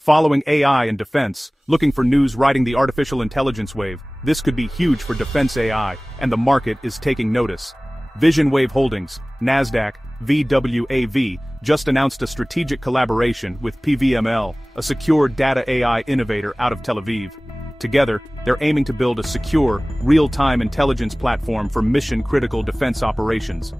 Following AI and defense, looking for news riding the artificial intelligence wave, this could be huge for defense AI, and the market is taking notice. VisionWave Holdings, NASDAQ, VWAV, just announced a strategic collaboration with PVML, a secure data AI innovator out of Tel Aviv. Together, they're aiming to build a secure, real-time intelligence platform for mission-critical defense operations.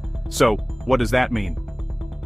So, what does that mean?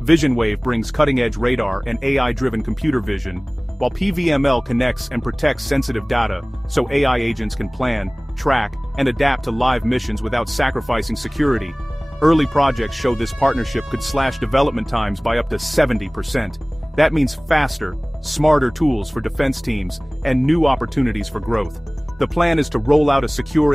VisionWave brings cutting-edge radar and AI-driven computer vision, while PVML connects and protects sensitive data, so AI agents can plan, track, and adapt to live missions without sacrificing security. Early projects show this partnership could slash development times by up to 70%. That means faster, smarter tools for defense teams, and new opportunities for growth. The plan is to roll out a secure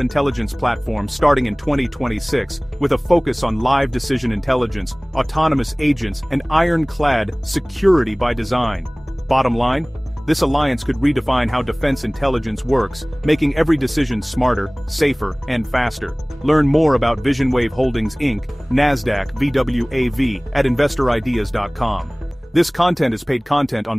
intelligence platform starting in 2026, with a focus on live decision intelligence, autonomous agents, and ironclad security by design. Bottom line, this alliance could redefine how defense intelligence works, making every decision smarter, safer, and faster. Learn more about VisionWave Holdings Inc., NASDAQ, VWAV, at InvestorIdeas.com. This content is paid content on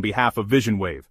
behalf of VisionWave.